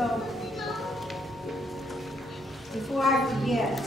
So, before I forget,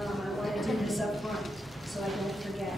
um, I want to do this up front, so I don't forget.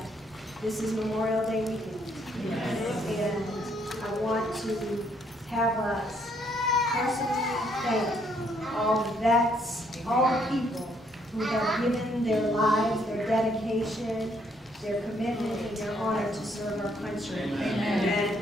This is Memorial Day weekend. And I want to have us personally thank all the vets, all the people who have given their lives, their dedication, their commitment, and their honor to serve our country. And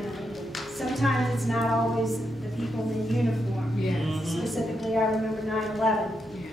sometimes it's not always people in uniform. Yes. Mm-hmm. Specifically, I remember 9/11. Yeah.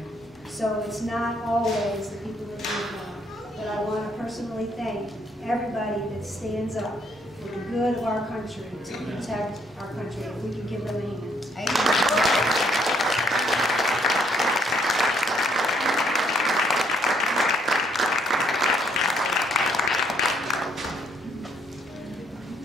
So it's not always the people in uniform. But I want to personally thank everybody that stands up for the good of our country, to protect our country. If we can give them a hand.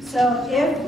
So if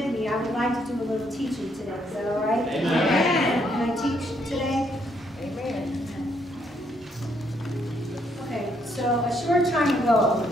you permit me, I would like to do a little teaching today. Is that all right? Amen. Can I teach today? Amen. Okay, so a short time ago,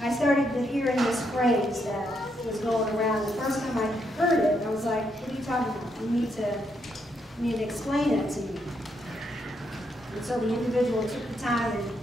I started hearing this phrase that was going around. The first time I heard it, I was like, what are you talking about? You need to, you need to explain it to me. And so the individual took the time and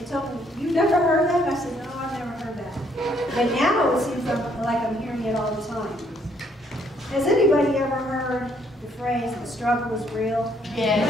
they told me, you've never heard that? I said, no, I've never heard that. But now it seems like I'm hearing it all the time. Has anybody ever heard the phrase, the struggle is real? Yes.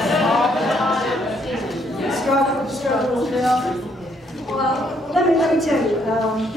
The struggle, the struggle is real. Well, let me, let me tell you, um,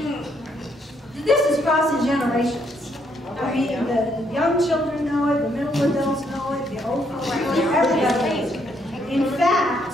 this is crossing generations. I mean, the, the young children know it, the middle adults know it, the old folks know it, everybody knows it. In fact,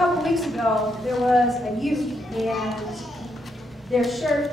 couple weeks ago, there was a youth and their shirt,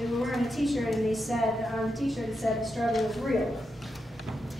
they were wearing a t-shirt and they said, on the t-shirt it said, the struggle is real.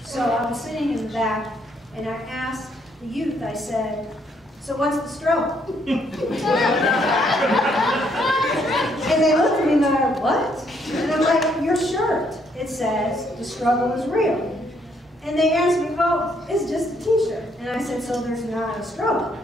So I was sitting in the back and I asked the youth, I said, so what's the struggle? And they looked at me and they're like, what? And I'm like, your shirt, it says, the struggle is real. And they asked me, well, it's just a t-shirt. And I said, so there's not a struggle?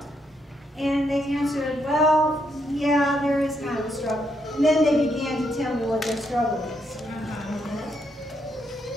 And they answered, well, yeah, there is kind of a struggle. And then they began to tell me what their struggle is. Uh-huh.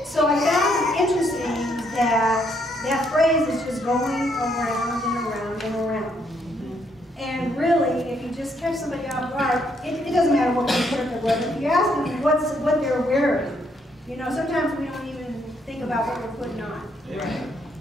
So I found it interesting that that phrase is just going around and around and around. Mm-hmm. And really, if you just catch somebody off guard, it, it doesn't matter what kind of shirt they're wearing. If you ask them what's, what they're wearing, you know, sometimes we don't even think about what we're putting on.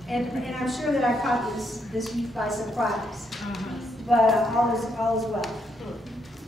And, and I'm sure that I caught this, this youth by surprise. Uh-huh. But uh, all is, all is well.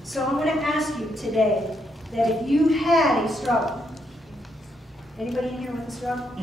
So I'm going to ask you today that if you had a struggle, anybody in here with a struggle?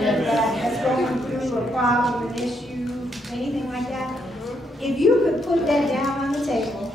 That's going through a problem, an issue, anything like that? If you could put that down on the table,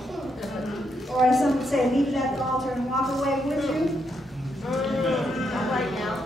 or as some would say, leave it at the altar and walk away, would you? Not right now.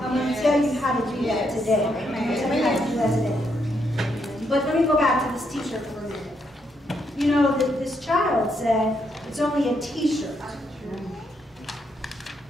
I'm going to tell you how to do that today. I'm going to tell you how to do that today. But let me go back to this t-shirt for a minute. You know, th- this child said, it's only a t-shirt.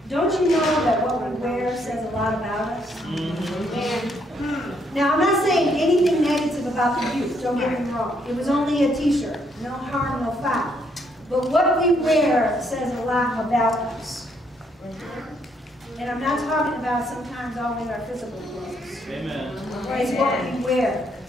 Don't you know that what we wear says a lot about us? Mm-hmm. And hmm, now, I'm not saying anything negative about the youth, don't get me wrong. It was only a t-shirt, no harm, no foul. But what we wear says a lot about us. And I'm not talking about sometimes always our physical clothes. Amen. It's what we wear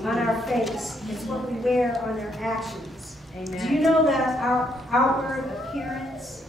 on our face. It's what we wear on our actions. Do you know that our outward appearance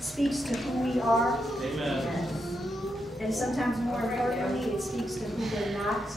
speaks to who we are? Amen. And sometimes more importantly, it speaks to who we're not.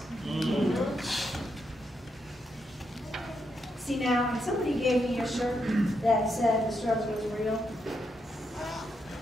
See now, if somebody gave me a shirt that said the struggle is real,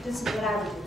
this is what I would do.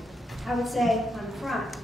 I would say on the front,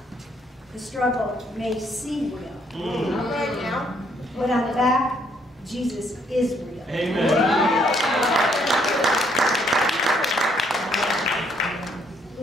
the struggle may seem real, All right now. But on the back, Jesus is real. Amen.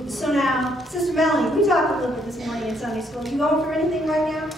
So now, Sister Melanie, we talked a little bit this morning in Sunday school. Are You going for anything right now?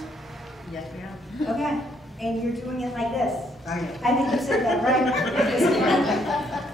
Yes, ma'am. Okay. And you're doing it like this. I am. I think you said that right.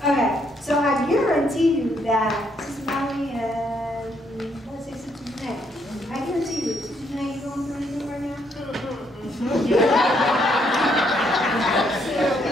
okay, so I guarantee you that Sister Melanie and let's say Sister Janae, I guarantee you, Sister Janae, you going for anything right now?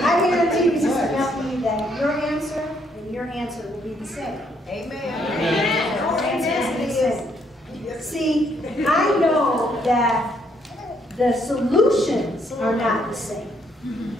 I guarantee you, Sister Melanie, that your answer and your answer will be the same. Amen. Your answer will be the same. See, I know that the solutions are not the same.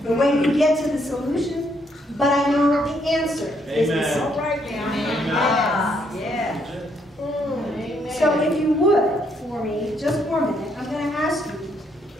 The way you get to the solution, but I know the answer is the same. All right now. Amen. Yes. Mm, amen. So if you would, for me, just for a minute, I'm going to ask you,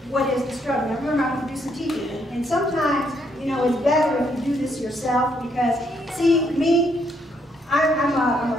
what is the struggle? Now remember, I'm going to do some teaching. And sometimes, you know, it's better if you do this yourself because, see, me, I'm, I'm,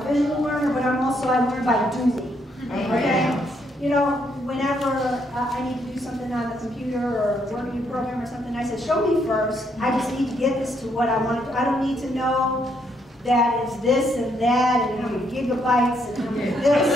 a, I'm a visual learner, but I'm also, I learn by doing. Okay? You know, whenever uh, I need to do something on the computer or work a program or something, I said, show me first. I just need to get this to what I want to do. I don't need to know that it's this and that and how many gigabytes and how many this.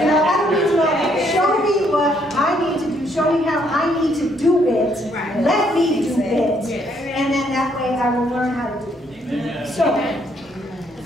You know, I don't need to know. Show me what I need to do. Show me how I need to do it. Right. Let me do it. Yes. it. And then that way I will learn how to do it. Amen. So, the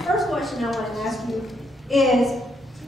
first question I want to ask you is,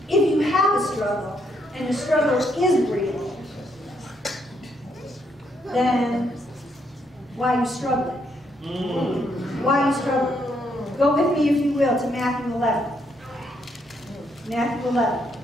if you have a struggle, and the struggle is real, then why are you struggling? Mm. Why are you struggling? Go with me, if you will, to Matthew 11. Matthew 11.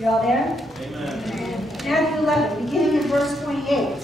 You all there? Amen. Matthew 11, beginning in verse 28.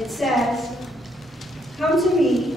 It says, Come to me,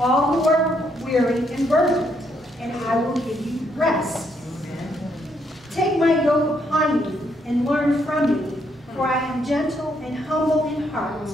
all who are weary and burdened, and I will give you rest. Take my yoke upon you and learn from me, for I am gentle and humble in heart,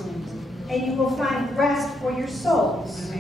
and you will find rest for your souls.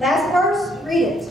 Last verse, read it.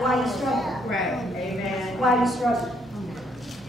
Why you struggle? Right. Amen. Why you struggle?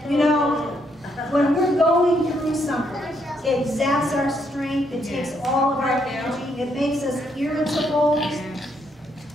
You know, when we're going through something, it zaps our strength, it takes all of our energy, it makes us irritable.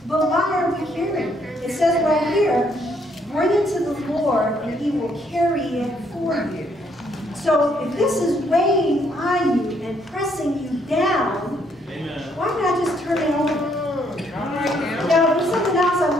But why are we carrying? it? It says right here, bring it to the Lord and he will carry it for you. So if this is weighing on you and pressing you down, Amen. why not just turn it over? Mm, all right now. Now, there's something else I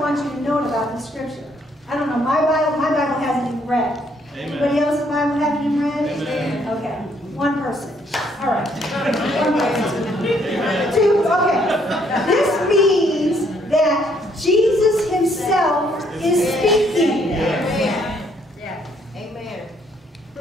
want you to note about the scripture. I don't know, my Bible, my Bible hasn't even read. Anybody Amen. else's Bible have even read? Amen. Okay, one person. All right. One person. Two, okay. This means that Jesus himself is speaking. Amen. Yeah. Amen.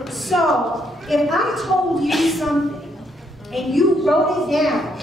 So, if I told you something and you wrote it down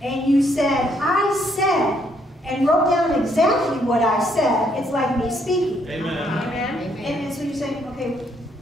and you said, I said, and wrote down exactly what I said, it's like me speaking. Amen. And, and so you're saying, okay,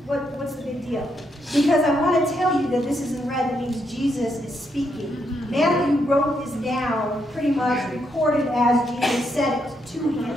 what, what's the big deal? Because I want to tell you that this is in red, that means Jesus is speaking. Matthew wrote this down, pretty much recorded as Jesus said it to him.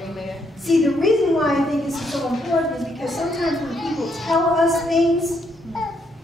Amen. See, the reason why I think this is so important is because sometimes when people tell us things,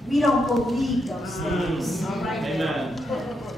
we don't believe those things. Mm. Amen.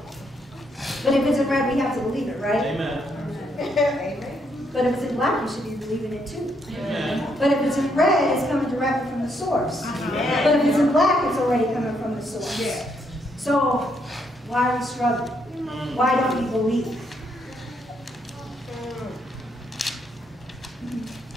But if it's in red, we have to believe it, right? Amen. Amen. But if it's in black, we should be believing it too. Amen. But if it's in red, it's coming directly from the source. Amen. But if it's in black, it's already coming from the source. Yeah. So, why are we struggling? Why don't we believe?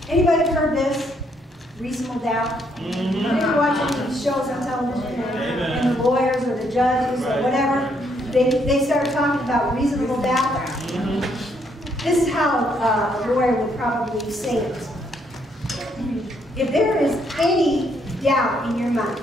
Anybody heard this? Reasonable doubt? Mm-hmm. Maybe watching these shows on television and, and the lawyers or the judges or whatever, they, they start talking about reasonable doubt. Mhm. This is how uh, a lawyer would probably say it. If there is any doubt in your mind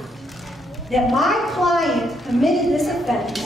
that my client committed this offense,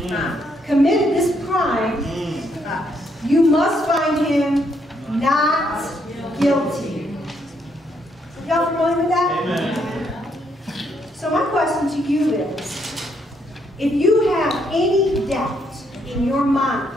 Mm. committed this crime, Mm. you must find him not guilty. Y'all familiar with that? Amen. So my question to you is, if you have any doubt in your mind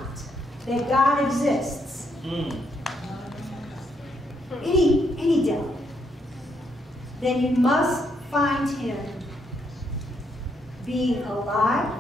that God exists, Mm. any, any doubt, then you must find him being alive,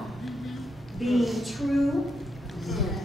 being true,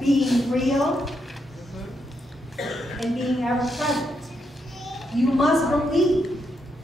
being real, and being ever present. You must believe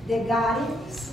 that God is.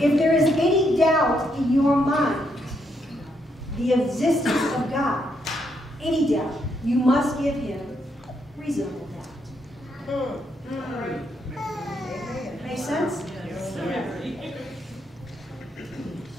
If there is any doubt in your mind, the existence of God, any doubt, you must give him reasonable doubt. Amen. Make sense?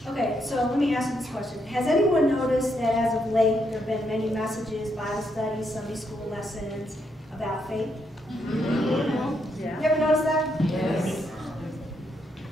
Okay, so let me ask you this question. Has anyone noticed that as of late, there have been many messages, Bible studies, Sunday school lessons about faith? You ever notice that? Yes.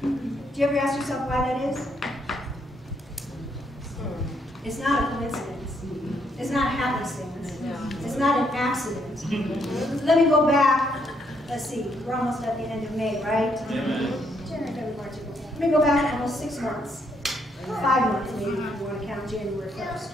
Do you ever ask yourself why that is? Hmm. It's not a coincidence. It's not happenstance. It's not an accident. Let me go back, let's see, we're almost at the end of May, right? Amen. January, February, March, April. Let me go back almost six months, five months maybe, if you want to count January first.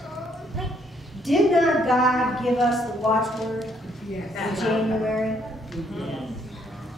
Did not God give us the watchword in January?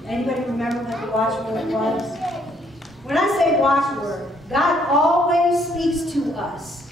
Anybody remember what the watchword was? When I say watchword, God always speaks to us,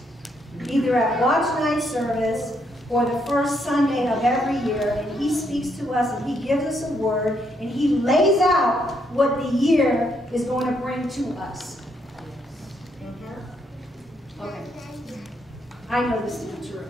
either at watch night service or the first Sunday of every year, and He speaks to us and He gives us a word and He lays out what the year is going to bring to us. Okay. I know this to be true.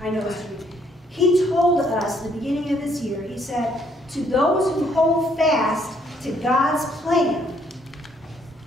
I know this to be true. He told us the beginning of this year, He said, to those who hold fast to God's plan,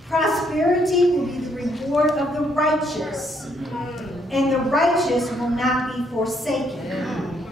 prosperity will be the reward of the righteous, and the righteous will not be forsaken.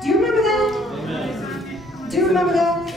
Do you remember that? Amen. Do you remember that?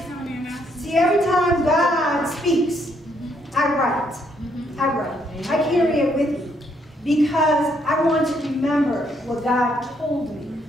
See, every time God speaks, I write. I write. I carry it with me because I want to remember what God told me.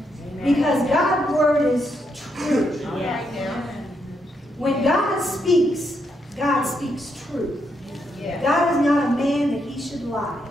Because God's word is true. When God speaks, God speaks truth. God is not a man that he should lie.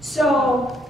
So,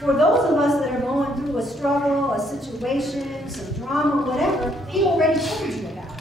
for those of us that are going through a struggle, a situation, some drama, whatever, he already told you about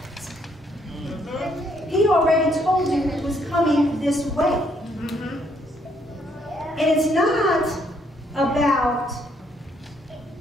it. He already told you it was coming this way. And it's not about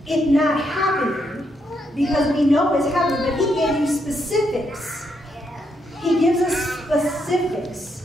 it not happening, because we know it's happening, but he gave you specifics. He gives us specifics.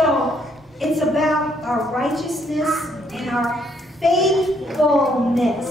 So it's about our righteousness and our faithfulness.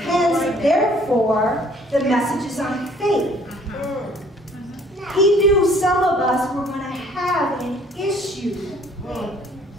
Hence, therefore, the message is on faith. He knew some of us were going to have an issue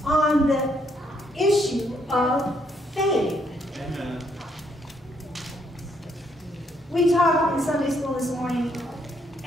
on the issue of faith. Amen. We talked in Sunday school this morning,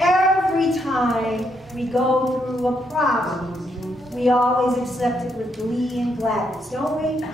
every time we go through a problem, we always accept it with glee and gladness, don't we?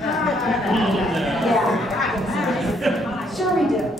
Yeah. Sure we do.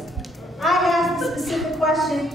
I asked the specific question,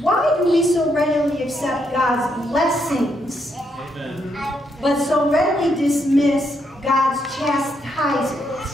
why do we so readily accept God's blessings, Amen. but so readily dismiss God's chastisement?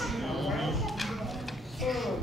Amen.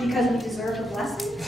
Because we deserve the blessings?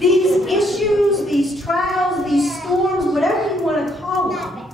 These issues, these trials, these storms, whatever you want to call them,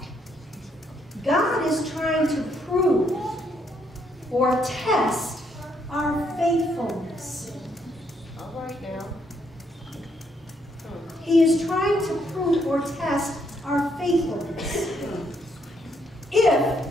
God is trying to prove or test our faithfulness. All right now. Hmm. He is trying to prove or test our faithfulness. If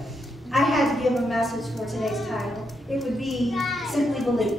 I had to give a message for today's title, it would be Simply Believe.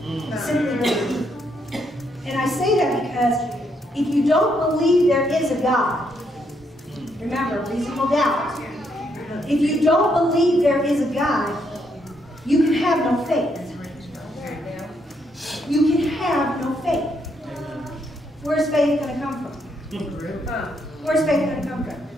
Hmm. Simply believe. And I say that because if you don't believe there is a God, remember, reasonable doubt. If you don't believe there is a God, you can have no faith. All right now. You can have no faith. Where's faith going to come from? Where's faith going to come from?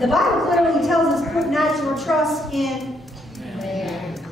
The Bible clearly tells us, put not your trust in Man.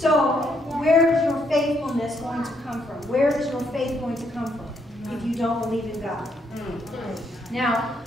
So, where is your faithfulness going to come from? Where is your faith going to come from if you don't believe in God? Hmm. Now,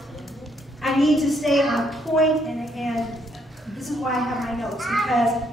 I need to stay on point, and, and this is why I have my notes, because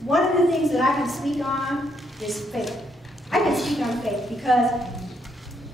one of the things that I can speak on is faith. I can speak on faith because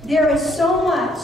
there is so much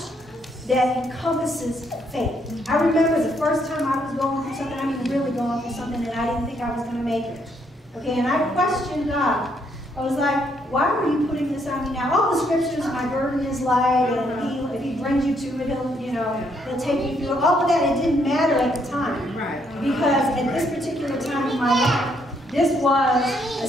that encompasses faith. I remember the first time I was going through something, I mean really going through something, and I didn't think I was going to make it. Okay, and I questioned God. I was like, why are you putting this on me now? All the scriptures, my burden is light, and he, if he brings you to it, he'll, you know, they'll take you through, all of that, it didn't matter at the time. Right. Because at this particular time in my life, this was a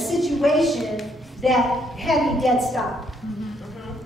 situation that had me dead stop.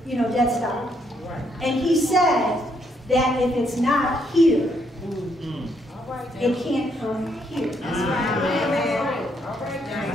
You know, dead stop. Right. And he said that if it's not here, Mm. Right it can't come here. Amen. All right.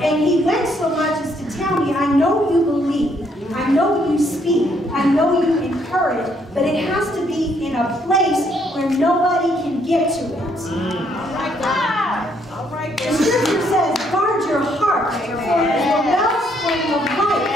And he went so much as to tell me, I know you believe, I know you speak, I know you encourage, but it has to be in a place where nobody can get to it. All right now. All right The scripture says, guard your heart, for it is the wellspring of life.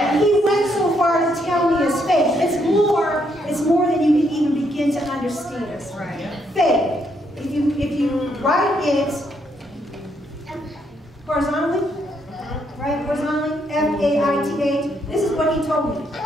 And he went so far to tell me his faith. It's more, it's more than you can even begin to understand. Faith. If you if you write it horizontally, right? Horizontally, F A I T H. This is what he told me.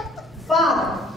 Father,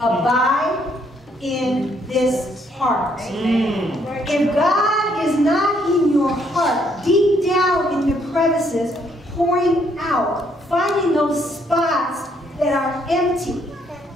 abide in this heart. Mm. If God is not in your heart, deep down in the crevices, pouring out, finding those spots that are empty,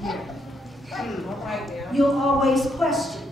now. you'll always question.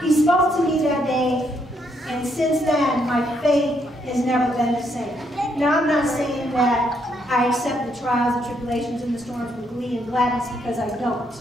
He spoke to me that day, and since then, my faith has never been the same. Now, I'm not saying that I accept the trials and tribulations and the storms with glee and gladness because I don't.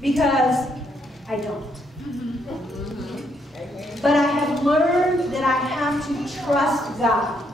Because I don't. But I have learned that I have to trust God.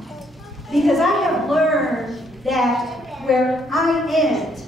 Because I have learned that where I end,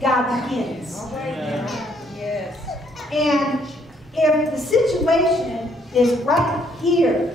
God begins. Now. Yes. And if the situation is right here,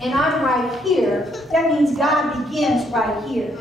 and I'm right here, that means God begins right here.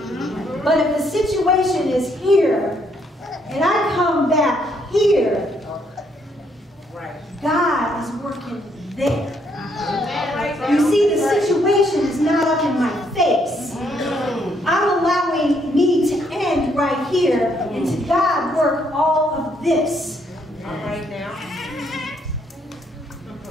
But if the situation is here, and I come back here, God is working there. All right now. You see, the situation is not up in my face. I'm allowing me to end right here and to God work all of this. All right now.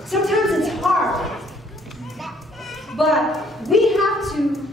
Sometimes it's hard, but we have to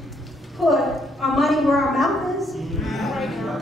put our money where our mouth is. All right.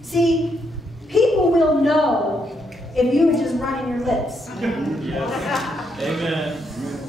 See, people will know if you are just running your lips. Yes. Amen.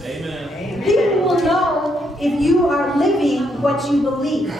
Amen. People will know if you are living what you believe.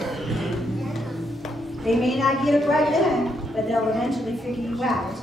They may not get it right then, but they'll eventually figure you out.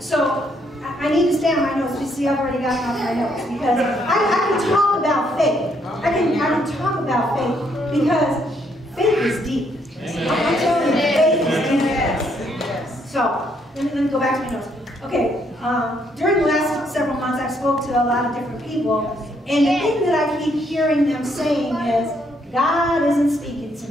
So I, I need to stay on my notes. You see, I've already gotten off my notes because I, I can talk about faith. I can I can talk about faith because faith is deep. I'm telling you, faith is deep. Yes. So, let me, let me go back to my notes. Okay, um, during the last several months, I spoke to a lot of different people, and the thing that I keep hearing them saying is, God isn't speaking to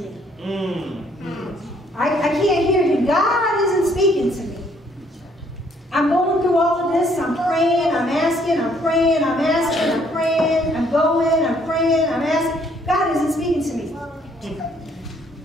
me. Mm. I, I can't hear him. God isn't speaking to me. I'm going through all of this. I'm praying, I'm asking, I'm praying, I'm asking, I'm praying, I'm going, I'm praying, I'm asking. God isn't speaking to me.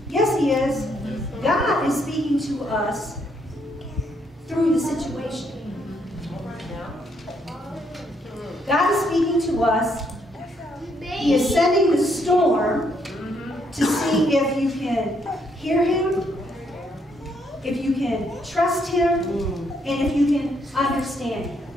Yes, He is. God is speaking to us through the situation. God is speaking to us. He is sending the storm to see if you can hear Him, if you can trust Him, mm. and if you can understand Him.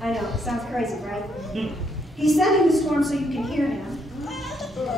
I know, it sounds crazy, right? He's sending the storm so you can hear Him.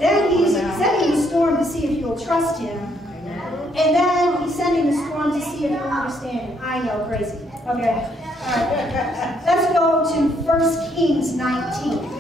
Then He's sending the storm to see if you'll trust Him. And then He's sending the storm to see if you'll understand Him. I know, crazy. Okay. All right. Let's go to 1 Kings 19.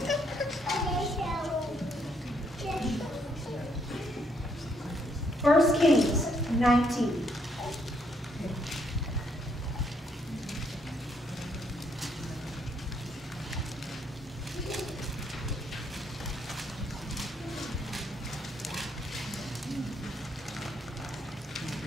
First Kings 19.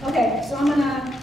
Okay, so I'm gonna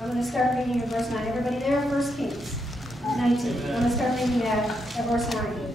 I'm gonna start reading at verse 9. Everybody there? First Kings 19. I'm gonna start reading at, at verse 9.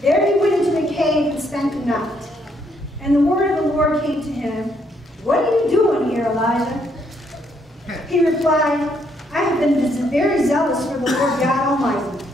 There he went into the cave and spent the night. And the word of the Lord came to him, What are you doing here, Elijah? He replied, I have been very zealous for the Lord God Almighty.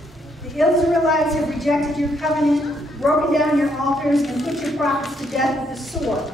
The Israelites have rejected your covenant, broken down your altars, and put your prophets to death with the sword.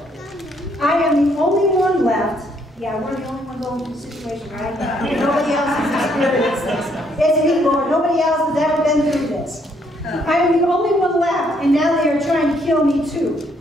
I am the only one left. Yeah, we're the only one going through the situation, right? Nobody else has experienced this. It's me, Lord. Nobody else has ever been through this. I am the only one left, and now they are trying to kill me too.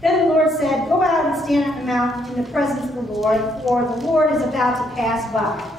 Then the Lord said, Go out and stand on the mountain in the presence of the Lord, for the Lord is about to pass by.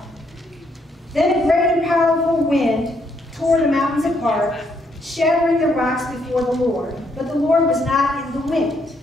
Then a great and powerful wind tore the mountains apart, shattering the rocks before the Lord. But the Lord was not in the wind.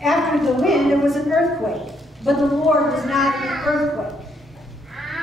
After the wind, there was an earthquake, but the Lord was not in the earthquake.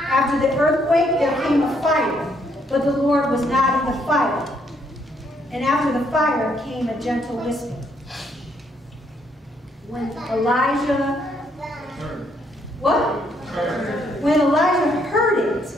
After the earthquake, there came a fire, but the Lord was not in the fire. And after the fire came a gentle whisper. When Elijah, what? When Elijah heard it,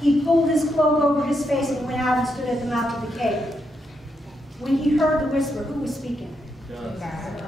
he pulled his cloak over his face and went out and stood at the mouth of the cave. When he heard the whisper, who was speaking? God.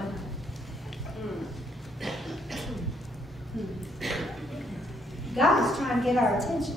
God is trying to get our attention.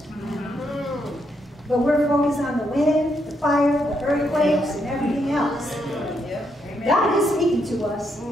But we're focused on the wind, the fire, the earthquakes, and everything else. God is speaking to us.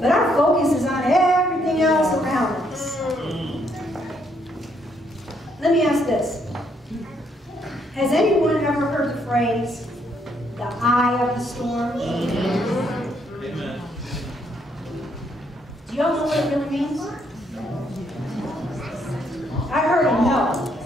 But our focus is on everything else around us. Let me ask this. Has anyone ever heard the phrase, the eye of the storm? Amen. Do y'all know what it really means? I heard a no.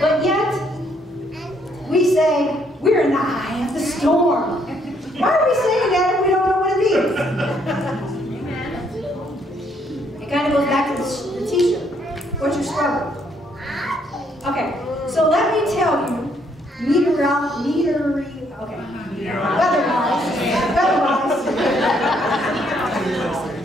But yet, we say, we're in the eye of the storm. Why are we saying that if we don't know what it means? It kind of goes back to the the t-shirt. What's your struggle? Okay, so let me tell you, meteor, meteor, okay. Weather-wise, weather-wise.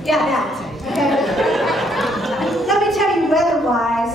Yeah, that, okay? Let me tell you weather-wise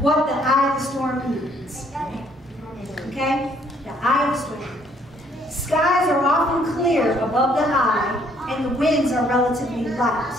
what the eye of the storm means. Okay? The eye of the storm. Often clear above the eye, and the winds are relatively light.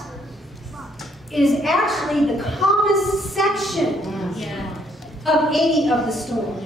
It is actually the calmest section of any of the storm.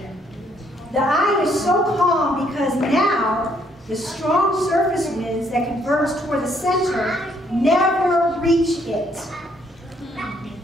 The eye is so calm because now the strong surface winds that converge toward the center never reach it.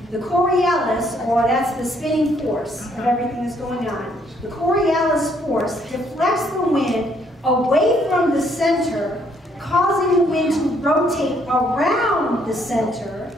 The Coriolis, or that's the spinning force of everything that's going on, the Coriolis force deflects the wind away from the center, causing the wind to rotate around the center,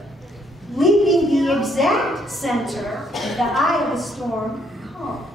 leaving the exact center, the eye of the storm, calm.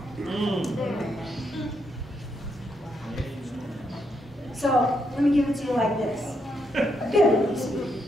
So let me give it to you like this. Biblically speaking.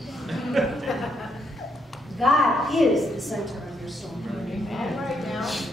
God is the center of your storm. All right.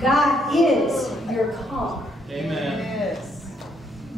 God is your calm. Amen.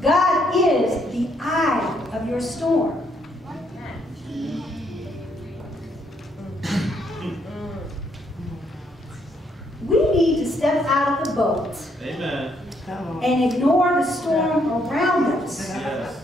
God is the eye of your storm. We need to step out of the boat Amen. and ignore the storm around us Yes.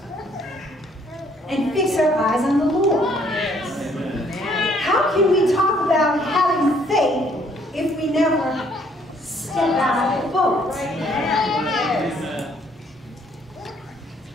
and fix our eyes on the Lord. Amen. How can we talk about having faith if we never step out of the boat? Amen.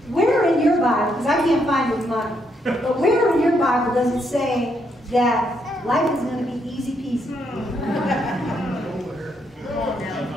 Where in your Bible, because I can't find it in mine, but where in your Bible does it say that life is going to be easy peasy?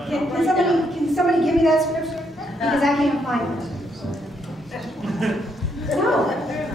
Can, can somebody, can somebody give me that scripture? Because I can't find it. No,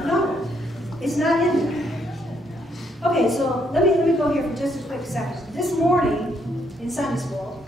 no, it's not in there. Okay, so let me, let me go here for just a quick second. This morning in Sunday school,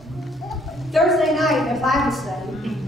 Thursday night at Bible study,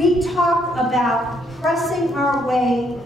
we talk about pressing our way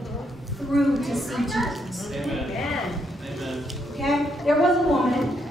through to see Jesus. Amen. Amen. Okay? There was a woman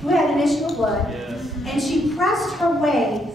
who had an issue of blood, Yes. and she pressed her way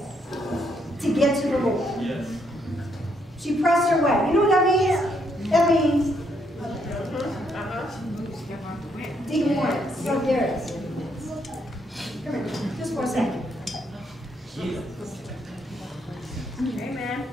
to get to the Lord. Yes. She pressed her way. You know what that means? That means, Deacon Warren, so there it is. Come here, just for a second. Amen.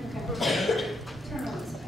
Turn on this way.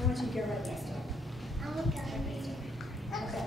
I want you to get right next to it. Okay.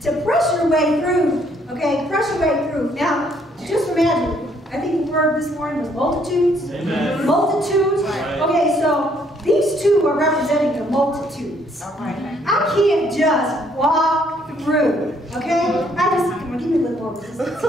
To press your way through, okay, press your way through. Now, just imagine, I think the word this morning was multitudes. Amen. Multitudes. Right. Okay, so these two are representing the multitudes. Jesus. All right. I can't just walk through, okay? I just, come on, give me a little more resistance.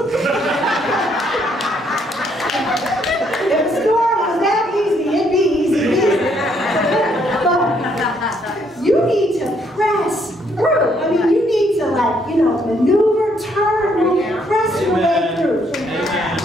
if the storm was that easy, it'd be easy. but you need to press through. I mean, you need to like, you know, maneuver, turn, move, press your way through. Amen.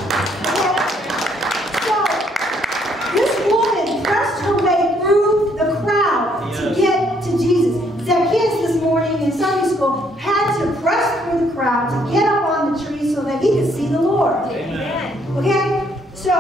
So, this woman pressed her way through the crowd to get to Jesus. Zacchaeus this morning in Sunday school had to press through the crowd to get up on the tree so that he could see the Lord. Amen. Okay? So,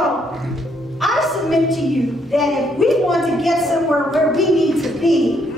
I submit to you that if we want to get somewhere where we need to be,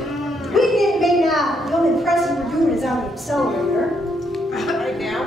we may- may not, the only pressing we're doing is on the accelerator. Right now.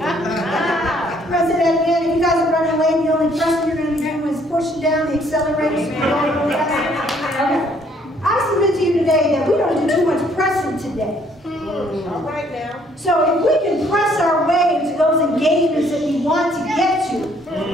At the end. If you guys are running late, the only pressing you're going to be doing is pushing down the accelerator. Okay. I submit to you today that we don't do too much pressing today. All right now. So if we can press our way into those engagements that we want to get to,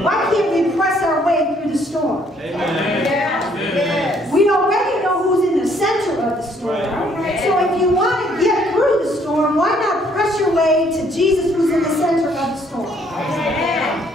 why can't we press our way through the storm? Amen. Yes. Yes. We already know who's in the center of the storm. Right. So if you want to get through the storm, why not press your way to Jesus who's in the center of the storm? Yeah.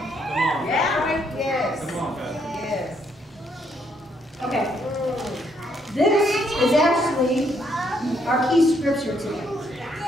Yes. Yes. Okay. This is actually our key scripture today.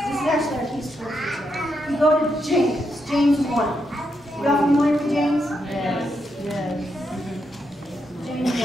This is actually our key scripture today. We go to James, James 1. You all familiar with James? Yes. Yes. James 1.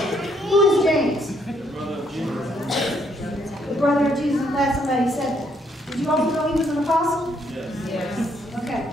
Who is James? The Brother of Jesus. The brother of Jesus. I'm glad somebody said that. Did you also know he was an apostle? Yes. Yes. Okay.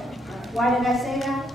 Why did I say that?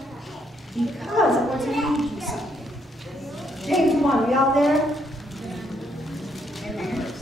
Because I want to read you something. James 1, are y'all there? Amen.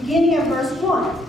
beginning of verse 1.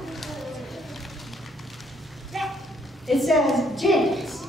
It says, James,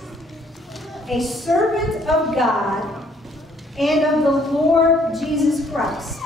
a servant of God and of the Lord Jesus Christ.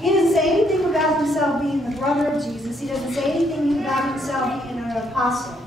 He doesn't say anything about himself being the brother of Jesus. He doesn't say anything about himself being an apostle.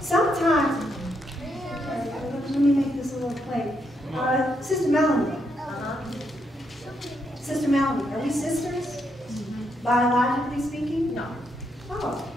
Sometimes, let me make this a little plain. Uh, Sister Melanie. Sister Melanie, are we sisters? Biologically speaking? No. Oh.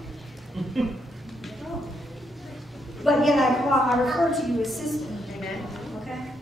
Oh. But yet I call, I refer to you as sister, Amen. okay?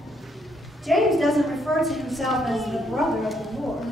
James doesn't refer to himself as the brother of the Lord.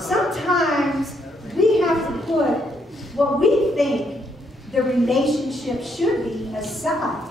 Sometimes we have to put what we think the relationship should be aside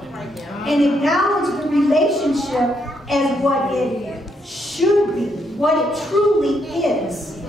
All right and acknowledge the relationship as what it should be, what it truly is.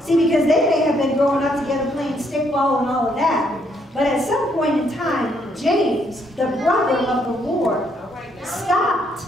See, because they may have been growing up together playing stickball and all of that, but at some point in time, James, the brother of the Lord, All right now. stopped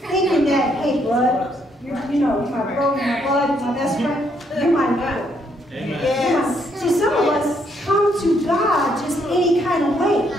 thinking that, hey, bud, you're, you know, you're my bro, you're my bud, my best friend, you're my brother. Amen. Yes. See, some of us come to God just any kind of way.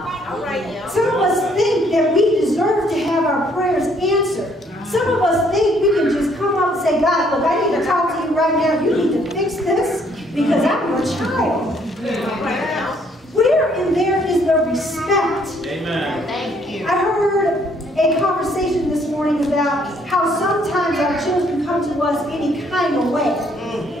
All right now. Some of us think that we deserve to have our prayers answered. Some of us think we can just come up and say, God, look, I need to talk to you right now. You need to fix this because I'm your child. All right now. Where in there is the respect? Amen. Thank you. I heard a conversation this morning about how sometimes our children come to us any kind of way. Mm.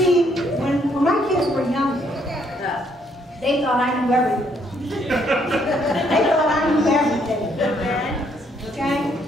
See, when, when my kids were younger, they thought I knew everything. they thought I knew everything. Okay?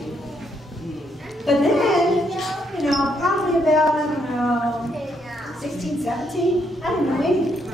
But then, you know, probably about, I don't know, 16, 17, I didn't know anything.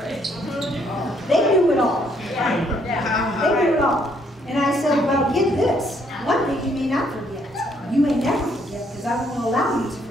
They knew it all. They knew it all. And I said, well, get this. One thing you may not forget. You may never forget because I won't allow you to.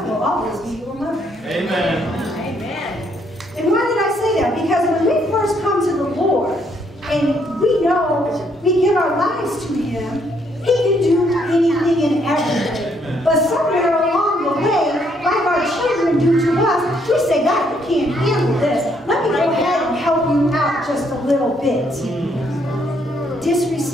I will always be your mother. Amen. Amen. And why did I say that? Because when we first come to the Lord and we know we give our lives to Him, He can do anything and everything. But somewhere along the way, like our children do to us, we say, God, you can't handle this.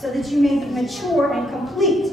So that you may be mature and complete,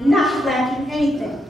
not lacking anything.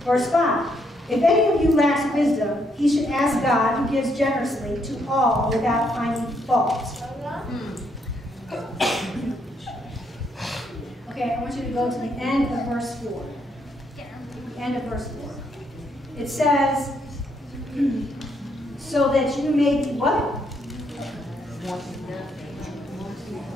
Verse 5. If any of you lacks wisdom, he should ask God, who gives generously to all without finding fault. Okay, I want you to go to the end of verse 4. The end of verse 4. It says, so that you may be what?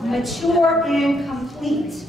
Mature and complete.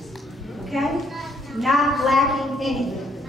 Okay? Not lacking anything.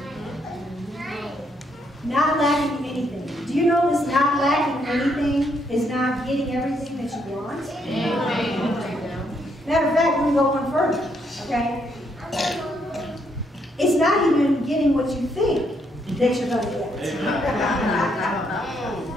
Not lacking anything. Do you know this not lacking anything is not getting everything that you want? Matter of fact, we go one further, okay? It's not even getting what you think that you're going to get.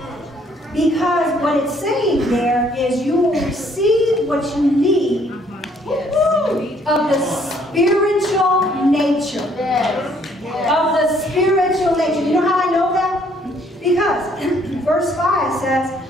Because what it's saying there is you will receive what you need mm-hmm. of the spiritual nature. Of the spiritual nature. You know how I know that? Because verse 5 says,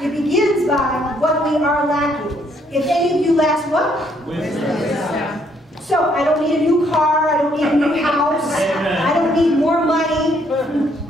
it begins by what we are lacking. If any of you lacks what? Wisdom. So I don't need a new car, I don't need a new house, Amen. I don't need more money.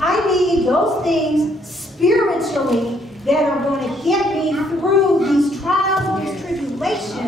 I need those things spiritually that are going to get me through these trials, these tribulations.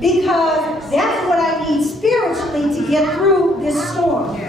Because that's what I need spiritually to get through this storm.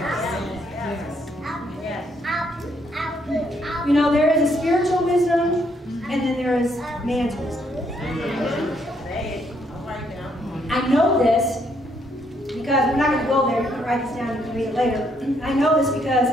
You know, there is a spiritual wisdom, and then there is man's wisdom. I know this because we're not going to go there. You can write this down. You can read it later. I know this because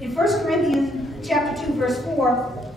in 1 Corinthians chapter 2, verse 4,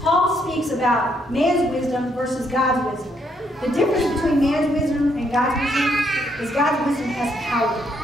Paul speaks about man's wisdom versus God's wisdom. The difference between man's wisdom and God's wisdom is God's wisdom has power.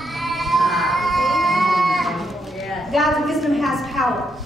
God's wisdom has power.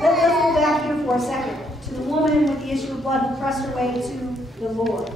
Let, us go back here for a second to the woman with the issue of blood who pressed her way to the Lord.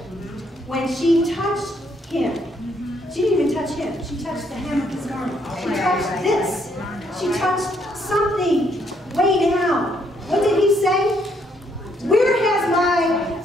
When she touched him, she didn't even touch him. She touched the hem of his garment. She touched this. She touched something way down. What did he say? Where has my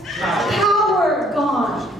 power gone?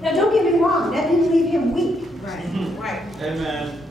Now, don't get me wrong. That didn't leave him weak. Right. Right. Amen.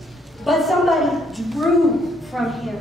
But somebody drew from him.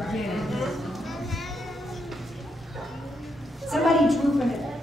Somebody drew from him.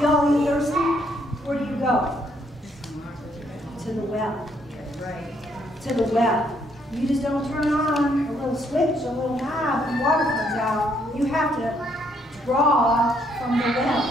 Y'all, thirsty, where do you go? To the well. Right. To the well. You just don't turn on a little switch, a little knob, and water comes out. You have to draw from the well.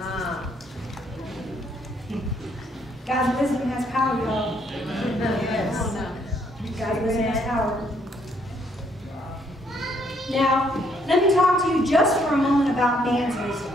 Uh-huh. God's wisdom has power, y'all. Yes. Oh, God's wisdom has power. Now, let me talk to you just for a moment about man's wisdom.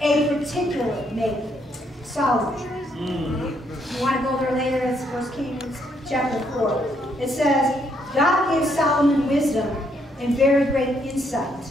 A particular man, Solomon. Mm-hmm. You want to go there later? It's 1 Kings chapter 4. It says, God gave Solomon wisdom and very great insight,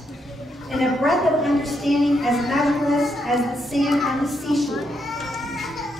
and a breadth of understanding as measureless as the sand on the seashore.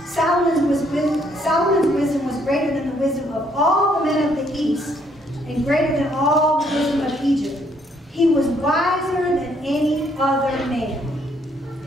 Solomon was, with, the wisdom of all the men of the east, and greater than all the wisdom of Egypt. He was wiser than any other man.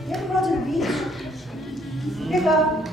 You ever go to the beach? Pick up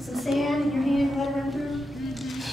some sand in your hand, and let it run through.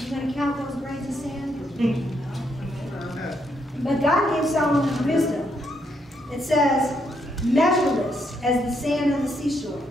You gonna count those grains of sand? But God gave Solomon wisdom. It says, measureless as the sand on the seashore.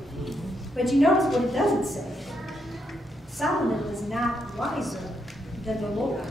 But you notice what it doesn't say. Solomon was not wiser than the Lord.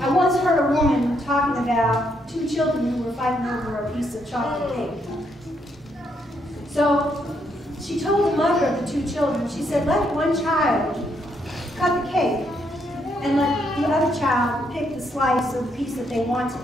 I once heard a woman talking about two children who were fighting over a piece of chocolate cake. So she told the mother of the two children, she said, let one child cut the cake and let the other child pick the slice or the piece that they wanted.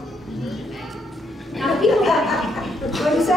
Now the people that, what do you say?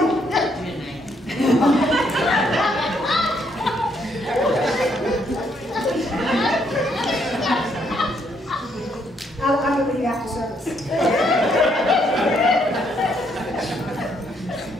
I'll, I'll with you after service.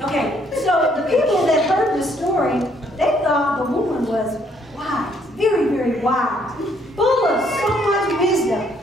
Okay, so the people that heard the story, they thought the woman was wise, very, very wise, full of so much wisdom.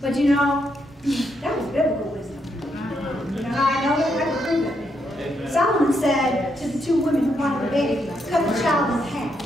But you know, that was biblical wisdom. You know how I know that? I can prove it. Solomon said to the two women who wanted the baby, cut the child in half.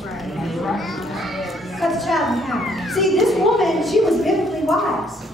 Cut the child in half. See, this woman, she was biblically wise.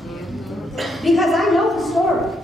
Because I know the story.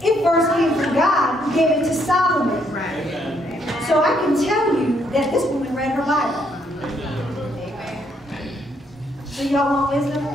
It first came from God who gave it to Solomon. So I can tell you that this woman read her Bible. So y'all want wisdom?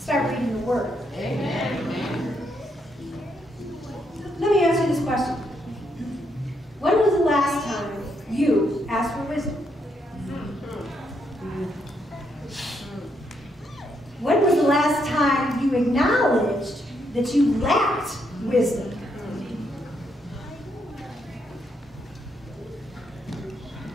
Start reading the Word. Amen. Let me you this question. When was the last time you asked for wisdom? When was the last time you acknowledged that you lacked wisdom?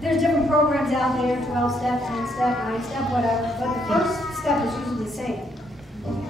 There's different programs out there, 12 step, 10 step, 9 step, whatever, but the first step is usually the same.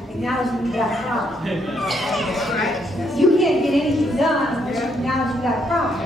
Acknowledging you got a problem. You can't get anything done unless you acknowledge you got a problem.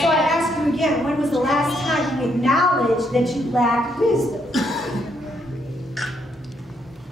So I ask you again, when was the last time you acknowledged that you lack wisdom?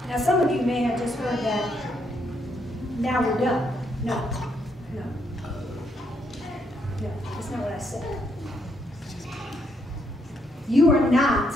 Now, some of you may have just heard that, now we're done. No, no. No, that's not what I said. You are not,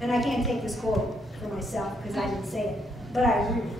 and I can't take this quote for myself because I didn't say it, but I agree.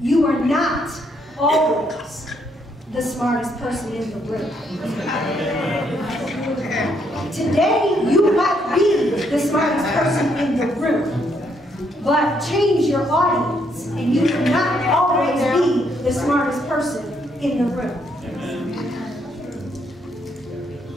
You are not always the smartest person in the room. Today, you might be the smartest person in the room, but change your audience, and you cannot always be the smartest person in the room.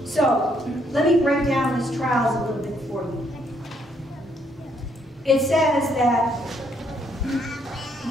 So, let me break down these trials a little bit for you. It says that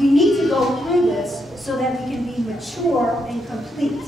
we need to go through this so that we can be mature and complete.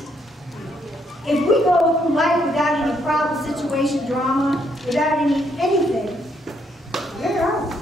If we go through life without any problem, situation, drama, without any anything, where are we?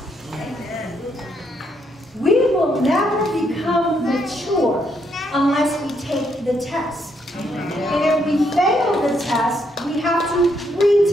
We will never become mature unless we take the test. And if we fail the test, we have to retest.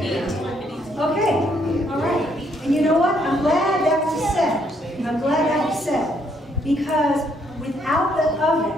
Okay, all right. And you know what? I'm glad that was said. I'm glad that was said. Because without the oven,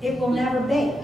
it will never bake.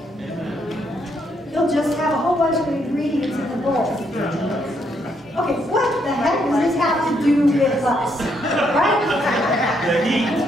You'll just have a whole bunch of ingredients in the bowl. Okay, what the heck does this have to do with us? Right? The heat.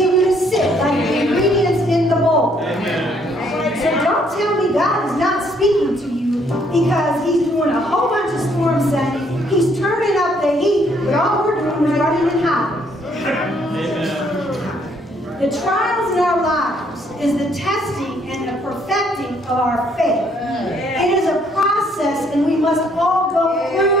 The trials in our lives is the testing and the perfecting of our faith. Mm. It is a process, and we must all go through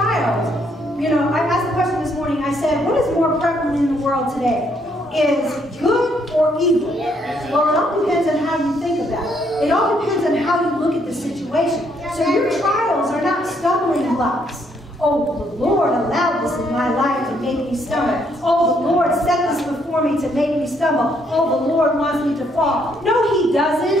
me to make me stumble. Oh, the Lord wants me to fall. No, he doesn't.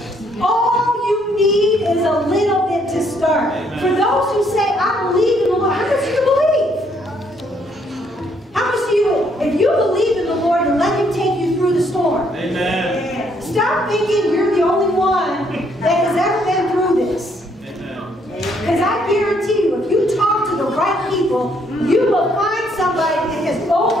you believe in the Lord and let him take you through the storm. Amen. Stop thinking you're the only one that has ever been through this. Because I guarantee you, if you talk to the right people, you will find somebody that has overcome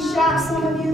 shock some of you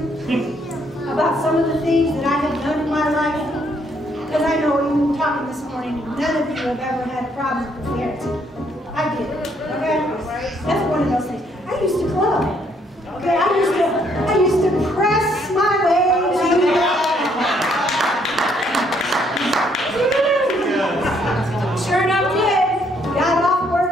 about some of the things that I have done in my life? Because I know even talking this morning, none of you have ever had a problem with me.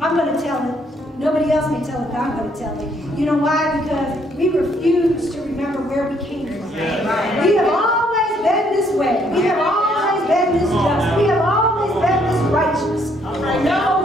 I'm going to tell it. Nobody else may tell it, but I'm going to tell it. You know why? Because we refuse to remember where we came from. Yes. We have always been this way. We have always been this just. We have always been this righteous. No,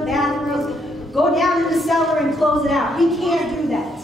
the bathrooms, go down in the cellar and close it out. We can't do that.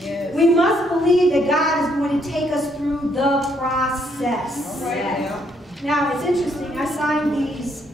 Yes. We must believe that God is going to take us through the process. Right now. Now, it's interesting, I signed these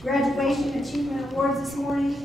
graduation achievement awards this morning.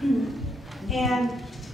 And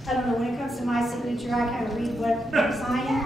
I don't know, when it comes to my signature, I kind of read what I'm signing.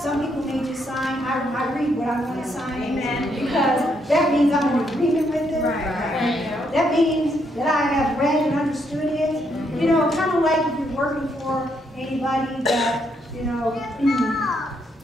Some people may just sign, I, I read what I want to sign. Amen. Because that means I'm in agreement with it. Right, right. That means that I have read and understood it. You know, mm-hmm. kind of like if you're working for anybody that, you know,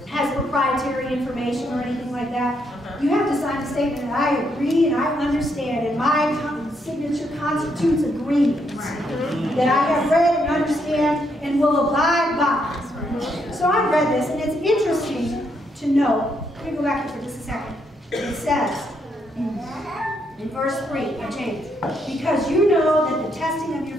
has proprietary information or anything like that, uh-huh. you have to sign a statement that I agree and I understand, and my signature constitutes agreement. Mm-hmm. That I have read and understand and will abide by. So I read this, and it's interesting to know. Let me go back here for just a second. It says, in verse 3 of James, because you know that the testing of your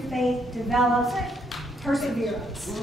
faith develops perseverance.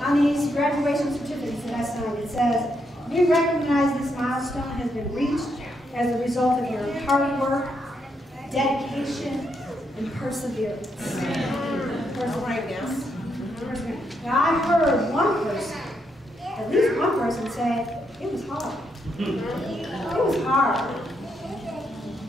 On these graduation certificates that I signed, it says, we recognize this milestone has been reached as a result of your hard work, dedication, and perseverance. Perseverance. Now, I heard one person, at least one person say, it was hard. It was hard.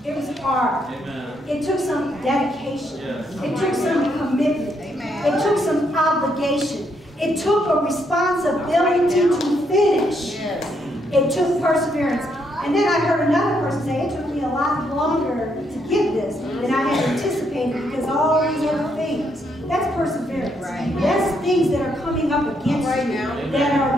It was hard. Amen. It took some dedication. Yes. It took some commitment. It took some obligation. It took a responsibility to finish. Yes. It took perseverance. And then I heard another person say, it took me a lot longer to get this than I had anticipated because all these other things. That's perseverance. Right. That's things that are coming up against Right you now. that are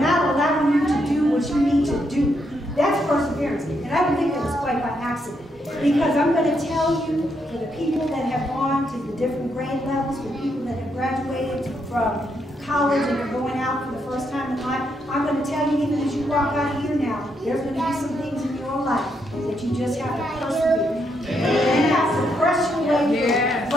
not allowing you to do what you need to do. That's perseverance. And I don't think it was quite by accident. Because I'm going to tell you, for the people that have gone to the different grade levels, for people that have graduated from college and are going out for the first time in life, I'm going to tell you, even as you walk out of here now, there's going to be some things in your own life that you just have to persevere. And have to press your way through.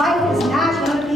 Life is not going to be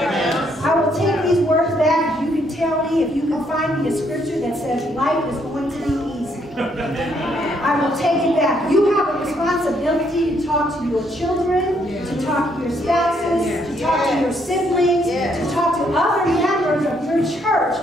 I will take these words back. If you can tell me if you can find me a scripture that says life is going to be easy. I will take it back. You have a responsibility to talk to your children, to talk to your spouses, to talk to your siblings, to talk to other members of your church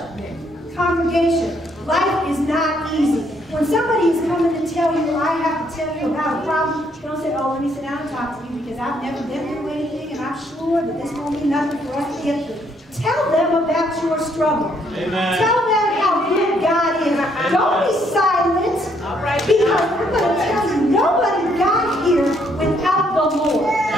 congregation. Life is not easy. When somebody is coming to tell you, I have to tell you about a problem, don't say, oh, let me sit down and talk to you because I've never been through anything and I'm sure that this won't be nothing for us to get through. Tell them about your struggle. Amen. Tell them how good God is. Don't be silent. All right. Because I'm going to tell you, nobody got here without the Lord.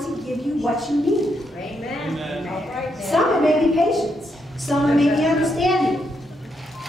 Ask to give you what you need. Amen. Amen. All right now. Some it may be patience, some it may be understanding.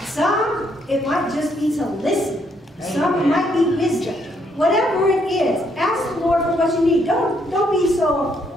Some it might just be to listen. Some it might be wisdom. Whatever it is, ask the Lord for what you need. Don't don't be so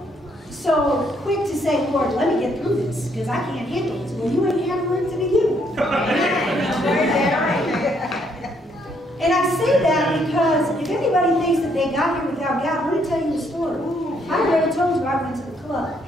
so quick to say, Lord, let me get through this because I can't handle this. Well, you ain't handling it to begin with. And I say that because if anybody thinks that they got here without God, let me tell you a story. I already told you I went to the club.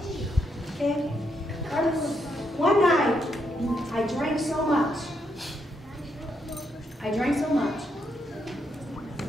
Okay? One night, I drank so much. I drank so much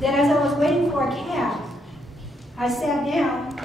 that as I was waiting for a cab, I sat down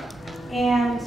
and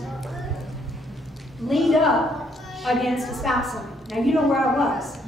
leaned up against a stop sign. Now you know where I was.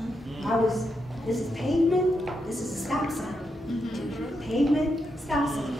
I was, this is pavement, this is a stop sign. Mm-hmm. Pavement, stop sign.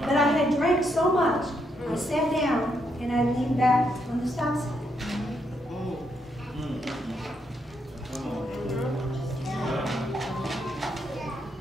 But I had drank so much, I sat down and I leaned back on the stop sign.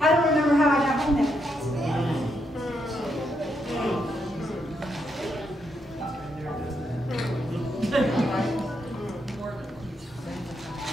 I don't remember how I got home that night.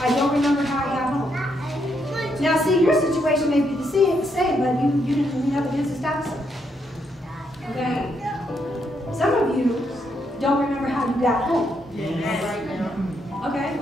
I don't remember how I got home. Now, see, your situation may be the same, but you, you didn't lean up against a stop sign. Okay? Some of you don't remember how you got home. Okay?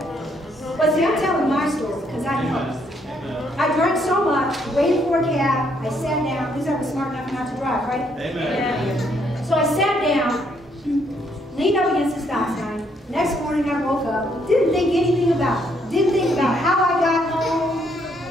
But see, I'm telling my story because I know. I drank so much, waited for a cab, I sat down, because I was smart enough not to drive, right? Amen. So I sat down, leaned up against the stop sign. Next morning I woke up, didn't think anything about it. Didn't think about how I got home,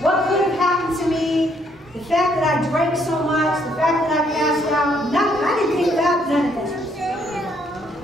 what could have happened to me, the fact that I drank so much, the fact that I passed out. Nothing. I didn't think about none of that.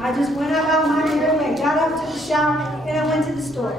I just went about my merry way, got up, took a shower, and I went to the store.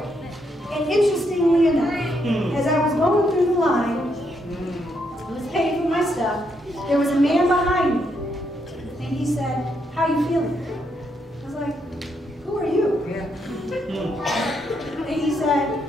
And interestingly enough, hmm. as I was going through the line, I was paying for my stuff, there was a man behind me. And he said, how you feeling? I was like, who are you? Hmm. And he said,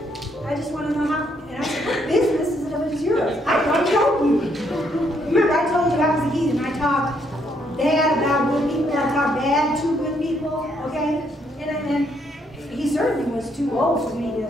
I just want to know how, and I said, what business is it it's yours? I don't know you. Remember, I told you I was a heathen. I talk bad about good people. I talk bad to people, okay? And, and he certainly was too old for me to,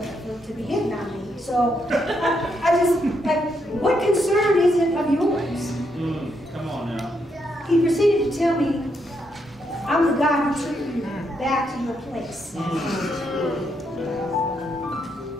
to be hitting on me. So I, I just, like, what concern is it of yours? Mm. Come on now. He proceeded to tell me, I'm the God who took you back to your place.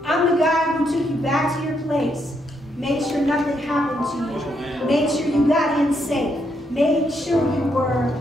I'm the God who took you back to your place. Made sure nothing happened to you. Made sure you got in safe. Made sure you were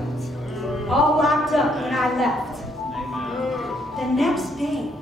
all locked up when I left. Amen. The next day,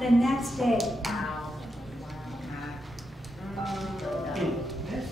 the next day,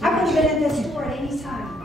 I could have been at that store at any time.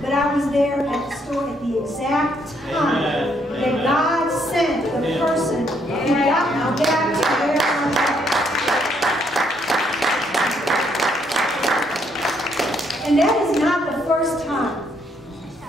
But I was there at the store at the exact time Amen. that God sent the person who got me back to where I'm at. And that is not the first time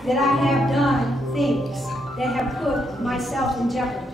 that I have done things that have put myself in jeopardy.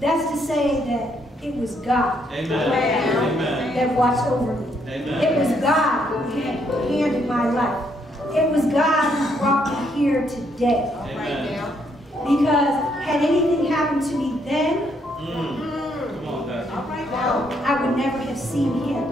That's to say that It was God Amen. Amen. that watched over me. It was God who had a hand in my life. It was God who brought me here today. Amen. Because had anything happened to me then, Mm. Come on, Pastor. All right now. I would never have seen him.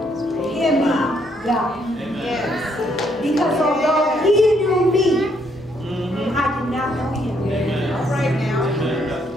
Him being God. Amen. Yes. Because although he knew me, Mhm. I did not know him. Amen. All right now. Amen.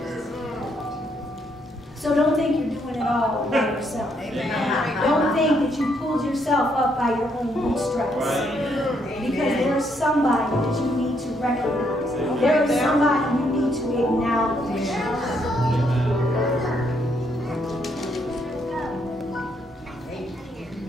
So don't think you're doing it all by yourself. Amen. Don't think that you pulled yourself up by your own bootstraps. Right. Because there's somebody that you need to recognize. There is somebody you need to acknowledge.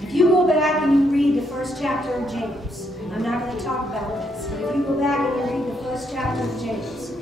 If you go back and you read the first chapter of James, I'm not going to talk about this, but if you go back and you read the first chapter of James,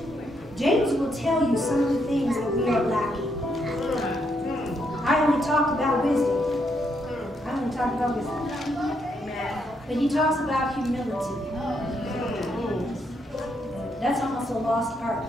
James will tell you some of the things that we are lacking. I only talked about wisdom. I only talked about wisdom. But he talks about humility. That's almost a lost art.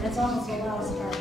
That's almost a lost art.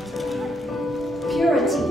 Purity.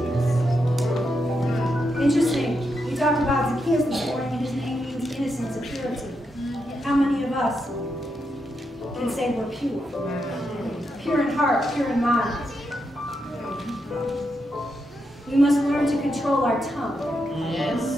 Interesting. We talked about Zacchaeus this morning, and his name means innocence or purity. How many of us can say we're pure? Pure in heart, pure in mind. We must learn to control our tongue. Yes.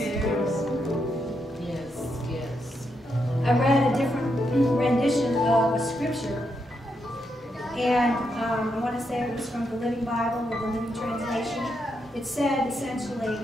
Yes, yes. I read a different rendition of a scripture, and um, I want to say it was from the Living Bible or the Living Translation. It said essentially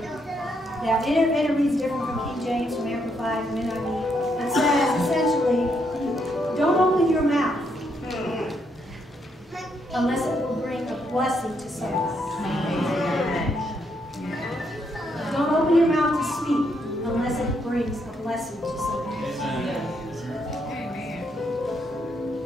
and it, reads different from King James, from Amplified, from NIV. It says essentially, don't open your mouth unless it will bring a blessing to someone. Don't open your mouth to speak unless it brings a blessing to someone.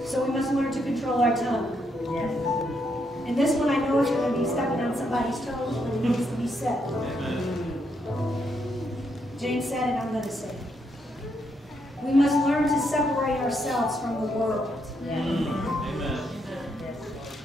So we must learn to control our tongue. And this one I know is going to be stepping on somebody's toes, but it needs to be said. Amen. James said it, I'm going to say it. We must learn to separate ourselves from the world. Mm. Amen.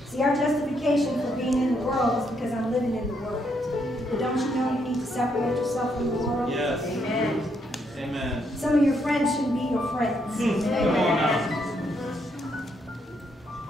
See, our justification for being in the world is because I'm living in the world. But don't you know you need to separate yourself from the world? Yes. Amen. Amen. Some of your friends shouldn't be your friends. Come on now.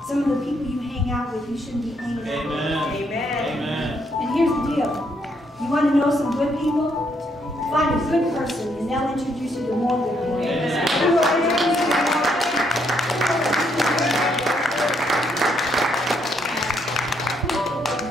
Some of the people you hang out with, you shouldn't be hanging out with. Amen. Amen. Amen. And here's the deal. You want to know some good people? Find a good person and they'll introduce you to more good people. Amen. Who will introduce you to more-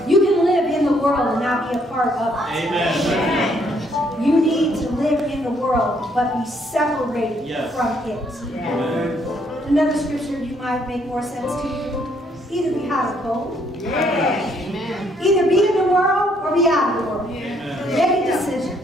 You can live in the world and not be a part of it. Amen. You need to live in the world but be separated Yes. from it. Amen. Another scripture you might make more sense to you. Either be hot or cold. Amen. Either be in the world or be out of the world. Amen. Make a decision.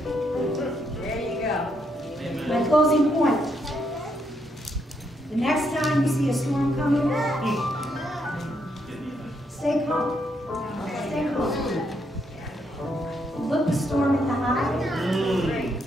There you go. Amen. My closing point. The next time you see a storm coming, stay calm. Stay calm. Look the storm in the eye Mm.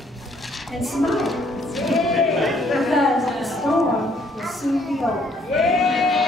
and smile. Because the storm will soon be over.